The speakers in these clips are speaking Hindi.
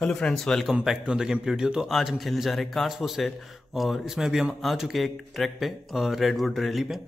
Hello friends, welcome back to the game play video. तो आज हम खेलने जा रहे हैं कार्स फॉर सेल, और इसमें अभी हम आ चुके हैं एक ट्रैक पे रेडवुड रैली पे,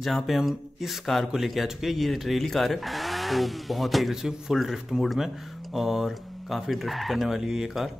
जहाँ पे हम इस कार को लेके आ चुके हैं। ये रैली कार है तो बहुत ही एग्रेसिव फुल ड्रिफ्ट मूड में, और काफ़ी ड्रिफ्ट करने वाली है ये कार।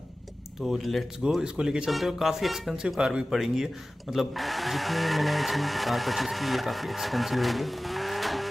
तो लेट्स गो इसको लेके चलते हो काफ़ी एक्सपेंसिव कार भी पड़ेंगी है मतलब जितनी मैंने कार परचेज की, ये काफ़ी एक्सपेंसिव है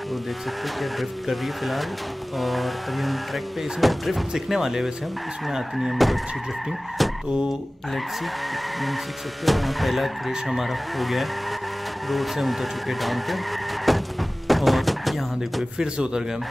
तो देख सकते हैं क्या ड्रिफ्ट कर रही है फ़िलहाल। और अभी हम ट्रैक पे इसमें ड्रिफ्ट सीखने वाले हैं वैसे हम, इसमें आती नहीं हमको अच्छी ड्रिफ्टिंग तो लेट्स सी हम सीख सकते हैं। यहाँ पहला क्रेश हमारा हो गया है। रोड से हम उतर चुके हैं डाउन पे। और यहाँ देखो फिर से उतर गए हम।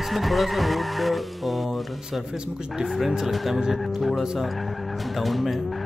इसमें थोड़ा सा रोड और सरफेस में कुछ डिफरेंस लगता है मुझे। थोड़ा सा डाउन में है।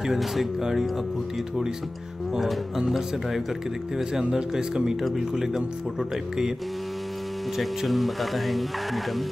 जिसकी वजह से गाड़ी अप होती है थोड़ी सी और अंदर से ड्राइव करके देखते हैं। वैसे अंदर का इसका मीटर बिल्कुल एकदम फ़ोटो टाइप का ही है। कुछ एक्चुअल में बताता है नहीं मीटर में।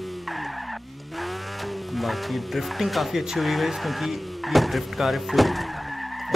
बाकी ड्रिफ्टिंग काफ़ी अच्छी हुई है क्योंकि ये ड्रिफ्ट कार है फुल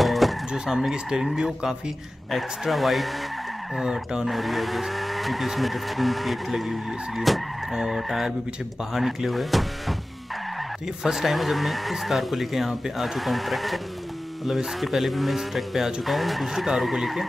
और जो सामने की स्टेयरिंग भी वो काफ़ी एक्स्ट्रा वाइड टर्न हो रही है क्योंकि इसमें ड्रिफ्टिंग प्लेट लगी हुई है इसलिए। और टायर भी पीछे बाहर निकले हुए हैं। तो ये फ़र्स्ट टाइम है जब मैं इस कार को लेके यहाँ पे आ चुका हूँ। ट्रैक पे मतलब इसके पहले भी मैं इस ट्रैक पे आ चुका हूँ, दूसरी कारों को लेके।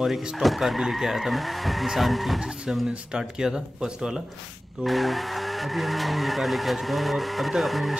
और एक स्टॉक कार भी लेके आया था मैं निशान की, जिससे हमने स्टार्ट किया था फ़र्स्ट वाला। तो अभी हम ये कार लेके आ चुका हूँ और अभी तक आपने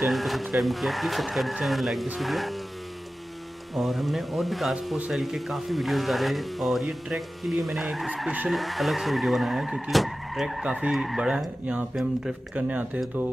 चैनल को सब्सक्राइब किया please subscribe channel like this video और हमने और भी कार स्पोर्ट सेल के काफ़ी वीडियोज़ डाले। और ये ट्रैक के लिए मैंने एक स्पेशल अलग से वीडियो बनाया है क्योंकि ट्रैक काफ़ी बड़ा है। यहाँ पे हम ड्रिफ्ट करने आते हैं तो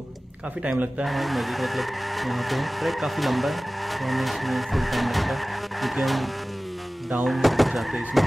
काफ़ी टाइम लगता है हमारी मर्ज़ी का मतलब यहाँ पे। ट्रैक काफ़ी लंबा है। हमें इसमें फुल टाइम लगता है क्योंकि हम डाउन जाते हैं इसमें।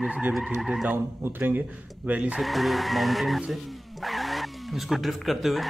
जैसे कि अभी धीरे धीरे डाउन उतरेंगे। वैली से पूरे माउंटेन से। इसको ड्रिफ्ट करते हुए।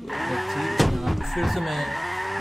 तो फिर से मैं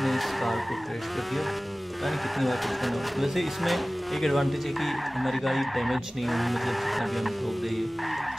मैं इस कार को क्रैश कर दिया। पता नहीं कितनी बार क्रैश करना तो वैसे इसमें एक एडवांटेज है कि हमारी गाड़ी डैमेज नहीं हुई मतलब जितना भी हम रोक दे,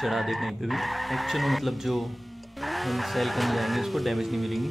चढ़ा दे कहीं पे भी। एक्चुअल मतलब जो हम सेल करने जाएँगे, उसको डैमेज नहीं मिलेंगी।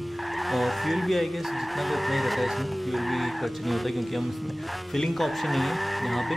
और फ्यूल भी आई गेस जितना भी उतना ही रहता है इसमें। फ्यूल भी खर्च नहीं होता क्योंकि हम इसमें फिलिंग का ऑप्शन नहीं है यहाँ पे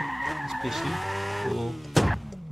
स्पेशली तो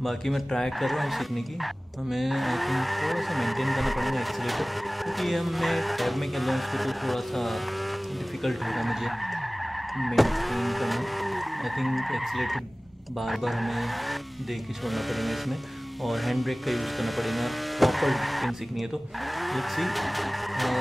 बाकी मैं ट्राई कर रहा हूँ सीखने की। हमें आई थिंक थोड़ा सा मेंटेन करना पड़ेगा एक्सीटर क्योंकि हमें, में खेल रहा हूँ उसको तो थोड़ा सा डिफ़िकल्ट होगा मुझे मेंटेन करना। आई थिंक एक्सीटर बार बार हमें देख के छोड़ना पड़ेगा इसमें। और हैंड ब्रेक का यूज़ करना पड़ेगा। प्रॉपर ड्रिफ्टिंग सीखनी है तो। एक सी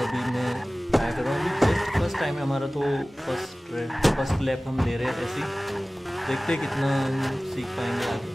अभी मैं ट्राई कर रहा हूँ। फ़र्स्ट टाइम है हमारा तो फ़र्स्ट फ़र्स्ट लैप हम ले रहे हैं ऐसे देखते हैं कितना सीख पाएँगे आगे।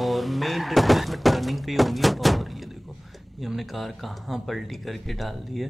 और मेन ड्रिफ्ट इसमें टर्निंग पे होंगी। और ये देखो, ये हमने कार कहाँ पलटी करके डाल दी है।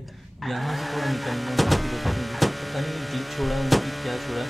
यहाँ से थोड़ा निकलना बाकी पता नहीं जीप छोड़ा उनकी क्या छोड़ा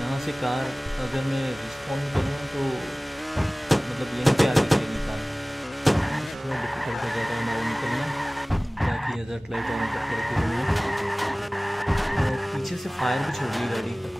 यहाँ से कार अगर मैं रिस्पॉन्ड करूँ तो मतलब यहीं पे आगे से निकाल। थोड़ा डिफ़िकल्ट हो जाता है हमारा निकलना, ताकि हज़रत लाइट ऑन कर करके और पीछे से फायर भी छोड़ दी गाड़ी। का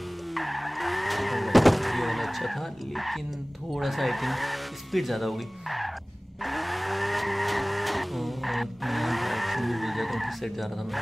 ये वाला अच्छा था, लेकिन थोड़ा सा आई थिंक स्पीड ज़्यादा हो गई। भूल जाता हूँ किस साइड जा रहा था मैं।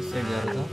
इस साइड जा रहा था।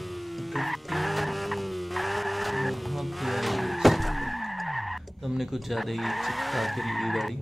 हमने कुछ ज़्यादा ही चिपका के ली गाड़ी।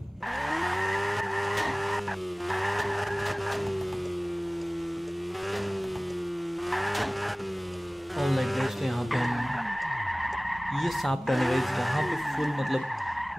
लाइक तो यहाँ पे हम ये साफ़ टर्न है यहाँ पे फुल मतलब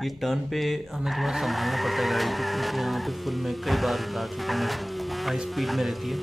ये टर्न पे हमें थोड़ा संभालना पड़ता है गाड़ी को, क्योंकि यहाँ पे फुल में कई बार उतार चुके हैं। हाई स्पीड में रहती है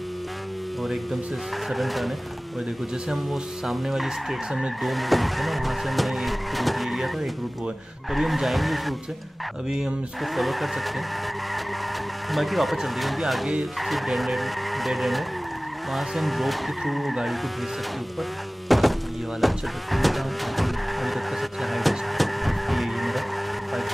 और एकदम से सडन टर्न है। और देखो, जैसे हम वो सामने वाली स्ट्रेट से हमने दो मूव थे ना, वहाँ से हमने एक रूट ले लिया था, एक रूट वो है। तो अभी हम जाएँगे उस रूट से। अभी हम इसको फॉलो कर सकते हैं। बाकी वापस चलते हैं, क्योंकि आगे फिर डेड एंड डेड एंड है। वहाँ से हम रोप के थ्रू गाड़ी को भेज सकते हैं ऊपर। ये वाला अच्छा अभी तक का सबसे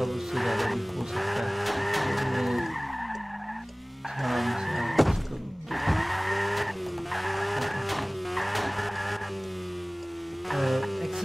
तब उससे ज़्यादा भी हो सकता है।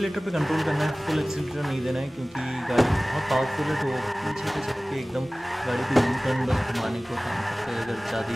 एक्सीटर पे कंट्रोल करना है फुल एक्सीटर नहीं देना है क्योंकि गाड़ी बहुत पावरफुल है तो पीछे के सबके एकदम गाड़ी को यू टर्न बस घुमाने को काम करते हैं, अगर ज़्यादा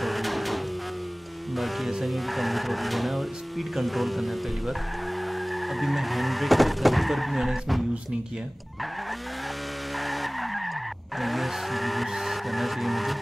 तो। बाकी ऐसा नहीं कि कम थ्रोटल देना है और स्पीड कंट्रोल करना है पहली बार अभी मैं हैंड ब्रेक कहीं पर भी मैंने इसमें यूज़ नहीं किया यूज़ करना चाहिए मुझे।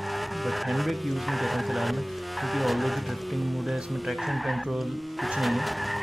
बट हैंड ब्रेक यूज़ नहीं कर रहा फ़िलहाल में, क्योंकि ऑलरेडी ड्रिफ्टिंग मोड है, इसमें ट्रैक्शन कंट्रोल कुछ नहीं है। तो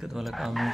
दिक्कत वाला काम है।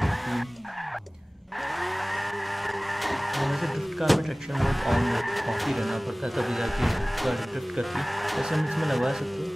वैसे ड्रिफ्ट कार में ट्रैक्शन मोड ऑन ऑफ़ ही रहना पड़ता है। तभी जाके गाड़ी ड्रिफ्ट करती है। वैसे हम इसमें लगवा सकते हैं।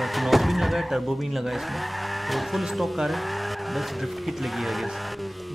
बाकी नॉट बीन लगा है टर्बो बीन लगा इसमें। तो फुल स्टॉक कार है, बस ड्रिफ्ट किट लगी है गेस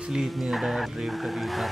इसलिए इतनी ज़्यादा ड्राइव कर रही car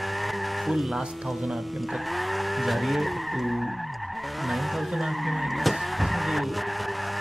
full last thousand R P तक जा रही है। Two nine thousand R P M है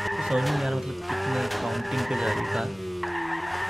तो समझ नहीं आ मतलब कितने काउंटिंग पे जा रही कार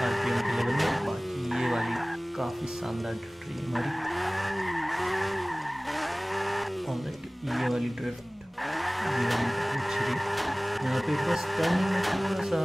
आर पी एम के लेवल में। बाकी ये वाली काफ़ी शानदार ड्रिफ्ट रही हमारी। ऑलराइट ये वाली ड्रिफ्ट ये वाली अच्छी रही। यहाँ पे बस टर्निंग में थोड़ा सा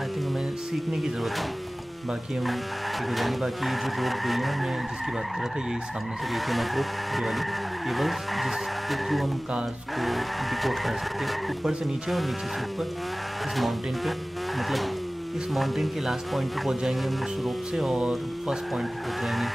आई थिंक हमें सीखने की ज़रूरत है बाकी हम ठीक हो जाएँगे। बाकी जो रोड गई है, मैं जिसकी बात कर रहा था, यही सामने से गई थी मैं रोड ये वाली केबल जिसके थ्रू हम कार्स को डिपोर्ट कर सकते हैं। ऊपर से नीचे और नीचे से ऊपर, इस माउंटेन पे मतलब इस माउंटेन के लास्ट पॉइंट पे पहुँच जाएँगे हम उस रोप से और फ़र्स्ट पॉइंट पे पहुँच जाएँगे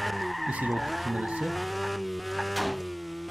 इसी रोप की मदद से।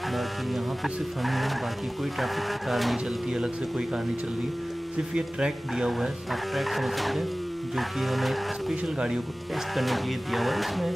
बाकी यहाँ पे सिर्फ़ हम हैं, बाकी कोई ट्रैफ़िक की कार नहीं चलती, अलग से कोई कार नहीं चल रही। सिर्फ़ ये ट्रैक दिया हुआ है, आप ट्रैक समझ सकते हैं, जो कि हमें स्पेशल गाड़ियों को टेस्ट करने के लिए दिया हुआ है। इसमें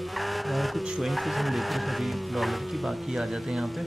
कुछ शोइंग फ़ीस हम देते हैं, सभी डॉलर की बाकी आ जाते हैं यहाँ पे।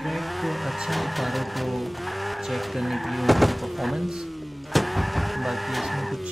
ट्रैक को अच्छा है कारों को चेक करने के लिए उनकी परफॉर्मेंस बाकी इसमें कुछ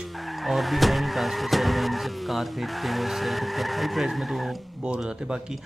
और भी है नहीं को सेल में सिर्फ़ कार खरीदते हैं सेल करते हैं। हाई प्राइस में तो बोर हो जाते बाकी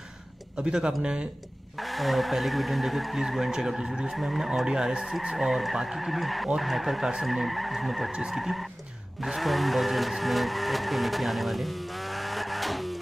अभी तक आपने पहले की वीडियो देखे please go and check out video उसमें हमने ऑडी आर एस सिक्स और बाकी की भी और हैकर कार्स हमने इसमें परचेज़ की थी, जिसको हम बहुत जल्द इसमें एक पे लेके आने वाले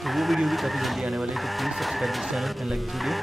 तो वो वीडियो भी काफ़ी जल्दी आने वाले तो please subscribe this channel and like video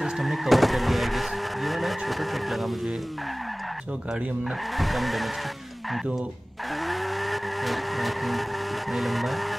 just हमने कवर कर लिया है ये वाला छोटा ट्रैक लगा मुझे। जो गाड़ी हमने कम डैमेज की तो इतनी लंबा है।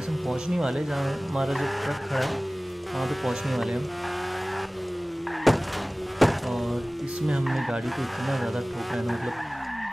हम पहुँचने वाले जहाँ हमारा जो ट्रक खड़ा है, वहाँ पे पहुँचने वाले हम। और इसमें हमने गाड़ी को इतना ज़्यादा ठोका है मतलब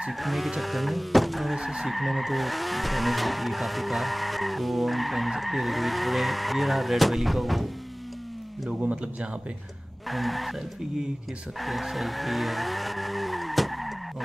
सीखने के चक्कर में। और वैसे सीखने में तो डैमेज होती है काफ़ी कार तो हम पहन सकते हैं ये रहा रेड वैली का वो लोगो मतलब जहाँ पे सेल्फी सकते हैं सेल्फी और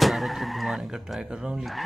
चारों तरफ़ घुमाने का ट्राई कर रहा हूँ लेकिन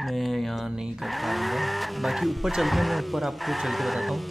मैं यहाँ नहीं कर पाऊँगा बाकी ऊपर चलते हैं मैं ऊपर आपको चल के बताता हूँ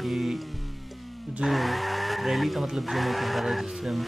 कि जो रैली का मतलब जो मैं कह रहा था जिससे हम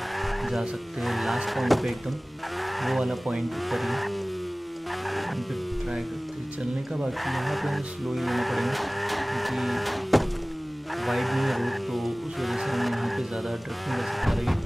जा सकते हैं लास्ट पॉइंट पे एकदम वो वाला पॉइंट ऊपर ही ट्राई करते हैं चलने का बाकी यहाँ पे हमें स्लो ही लेना पड़ेगा क्योंकि वाइड नहीं है रोड तो उस वजह से हमें यहाँ पे ज़्यादा ड्रिफ्टिंग कर सकता रही।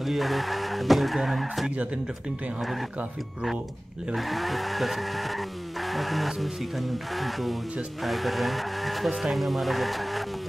अभी अगर अभी अगर हम सीख जाते हैं ड्रिफ्टिंग तो यहाँ पर भी काफ़ी प्रो लेवल की ड्रिफ्ट कर सकते हैं। बाकी मैं इसमें सीखा नहीं हूँ ड्रिफ्टिंग तो जस्ट ट्राई कर रहे हैं। फ़र्स्ट टाइम है हमारा जब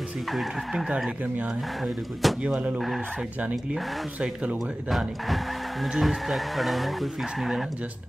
ऐसी कोई ड्रिफ्टिंग कार लेकर हम यहाँ हैं। और ये देखो, ये वाला लोगो उस साइड जाने के लिए, उस साइड का लोगो है इधर आने के लिए। तो मुझे इस तरह खड़ा होना है, कोई फ़ीस नहीं देना जस्ट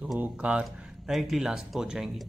तो कार डायरेक्टली लास्ट पहुँच जाएँगी।